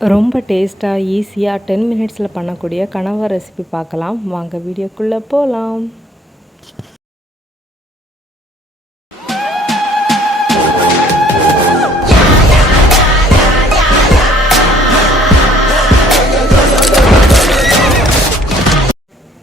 ரொம்ப டேஸ்ட்டாக ஈஸியாக டென் மினிட்ஸில் பண்ணக்கூடிய கனவா ரெசிபி பார்க்கலாம். வாங்க வீடியோக்குள்ளே போகலாம்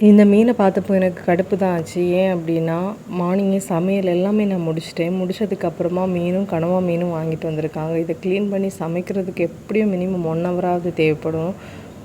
இந்த மீனை பார்த்தப்போ எனக்கு கடுப்பு தான் ஆச்சு. ஏன் அப்படின்னா மார்னிங்கே சமையல் எல்லாமே நான் முடிச்சிட்டேன். முடிச்சதுக்கப்புறமா மீனும் கனவா மீனும் வாங்கிட்டு வந்திருக்காங்க. இதை க்ளீன் பண்ணி சமைக்கிறதுக்கு எப்படியும் மினிமம் ஒன் ஹவராவது தேவைப்படும்.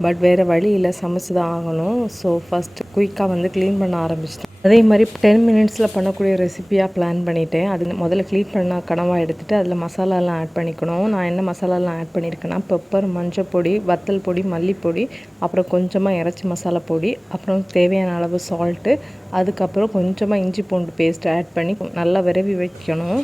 பட் வேறு வழி இல்லை சமைச்சு தான் ஆகணும். ஸோ ஃபஸ்ட்டு குயிக்காக வந்து க்ளீன் பண்ண ஆரம்பிச்சிட்டேன். அதே மாதிரி டென் மினிட்ஸில் பண்ணக்கூடிய ரெசிப்பியாக பிளான் பண்ணிவிட்டேன் அது முதல்ல க்ளீன் பண்ண கனவாக எடுத்துகிட்டு அதில் மசாலாலாம் ஆட் பண்ணிக்கணும். நான் என்ன மசாலாலாம் ஆட் பண்ணியிருக்கேன்னா பெப்பர் மஞ்சள் பொடி வத்தல் பொடி மல்லிப்பொடி அப்புறம் கொஞ்சமாக இறச்சி மசாலா பொடி அப்புறம் தேவையான அளவு சால்ட்டு அதுக்கப்புறம் கொஞ்சமாக இஞ்சி பூண்டு பேஸ்ட் ஆட் பண்ணி நல்லா விரவி வைக்கணும்.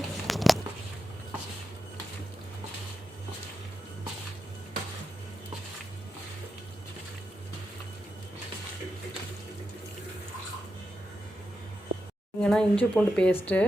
பார்த்தீங்கன்னா இஞ்சி பூண்டு பேஸ்ட்டு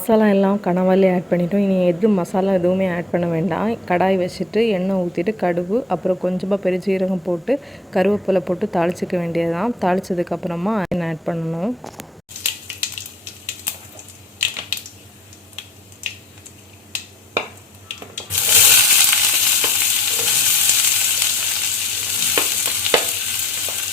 மசாலா எல்லாம் கனவாலே ஆட் பண்ணிட்டோம். இனி எது மசாலா எதுவுமே ஆட் பண்ண வேண்டாம். கடாய் வச்சுட்டு எண்ணெய் ஊற்றிட்டு கடுகு அப்புறம் கொஞ்சமாக பெருஞ்சீரகம் போட்டு கருவேப்பிலை போட்டு தாளிச்சிக்க வேண்டியது தான் தாளித்ததுக்கப்புறமா ஆட் பண்ணணும்.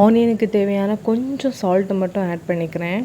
ஆனியனுக்கு தேவையான கொஞ்சம் சால்ட்டு மட்டும் ஆட் பண்ணிக்கிறேன்.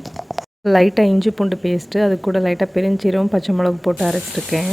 லைட்டாக இஞ்சி பூண்டு பேஸ்ட்டு அது கூட லைட்டாக பெருஞ்சீரகம் பச்சை மிளகு போட்டு அரைச்சிருக்கேன்.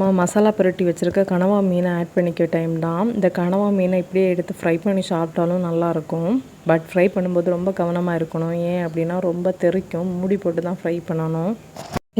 நம்ம மசாலா புரட்டி வச்சுருக்க கனவா மீனை ஆட் பண்ணிக்க டைம் தான். இந்த கனவா மீனை இப்படியே எடுத்து ஃப்ரை பண்ணி சாப்பிட்டாலும் நல்லாயிருக்கும் பட் ஃப்ரை பண்ணும்போது ரொம்ப கவனமாக இருக்கணும். ஏன் அப்படின்னா ரொம்ப தெறிக்கும் மூடி போட்டு தான் ஃப்ரை பண்ணணும்.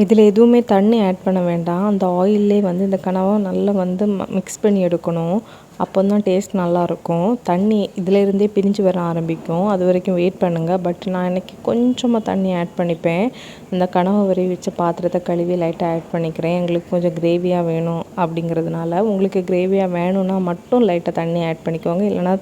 இதில் எதுவுமே தண்ணி ஆட் பண்ண வேண்டாம். அந்த ஆயிலே வந்து இந்த கனவை நல்லா வந்து மிக்ஸ் பண்ணி எடுக்கணும். அப்போ தான் டேஸ்ட் நல்லாயிருக்கும். தண்ணி இதிலேருந்தே பிரிஞ்சு வர ஆரம்பிக்கும். அது வரைக்கும் வெயிட் பண்ணுங்கள் பட் நான் இன்றைக்கி கொஞ்சமாக தண்ணி ஆட் பண்ணிப்பேன். இந்த கனவை வரை வச்ச பாத்திரத்தை கழுவி லைட்டாக ஆட் பண்ணிக்கிறேன். எங்களுக்கு கொஞ்சம் கிரேவியாக வேணும் அப்படிங்கிறதுனால உங்களுக்கு கிரேவியாக வேணும்னா மட்டும் லைட்டாக தண்ணி ஆட் பண்ணிக்கோங்க. இல்லைனா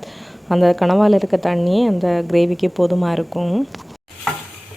அந்த கனவால் இருக்க தண்ணி அந்த கிரேவிக்கு போதுமாக இருக்கும்.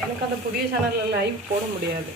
எனக்கு அந்த புதிய சேனலில் லைவ் போட முடியாது.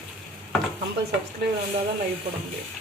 ஐம்பது சப்ஸ்கிரைபர் வந்தால் தான் லைவ் போட முடியும்.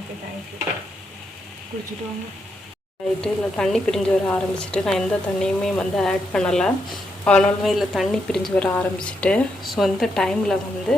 ஓகே தேங்க்யூ குளிச்சுட்டு வாங்க. ரைட்டு இல்லை தண்ணி பிரிஞ்சு வர ஆரம்பிச்சிட்டு நான் எந்த தண்ணியுமே வந்து ஆட் பண்ணலை. ஆனாலுமே இதில் தண்ணி பிரிஞ்சு வர ஆரம்பிச்சிட்டு ஸோ இந்த டைமில் வந்து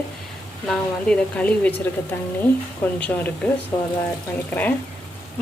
நான் வந்து இதை கழுவி வச்சுருக்க தண்ணி கொஞ்சம் இருக்குது ஸோ அதை ஆட் பண்ணிக்கிறேன்.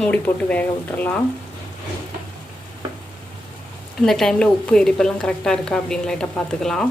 மூடி போட்டு வேக விட்டுறலாம். இந்த டைமில் உப்பு எரிப்பெல்லாம் கரெக்டாக இருக்கா அப்படின்னு லைட்டாக பார்த்துக்கலாம்.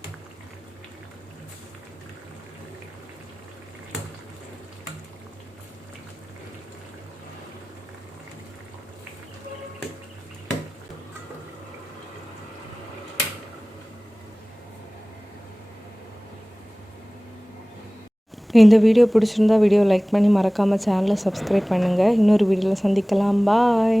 இந்த வீடியோ பிடிச்சிருந்தா வீடியோ லைக் பண்ணி மறக்காமல் சேனலை சப்ஸ்கிரைப் பண்ணுங்கள் இன்னொரு வீடியோவில் சந்திக்கலாம். பாய்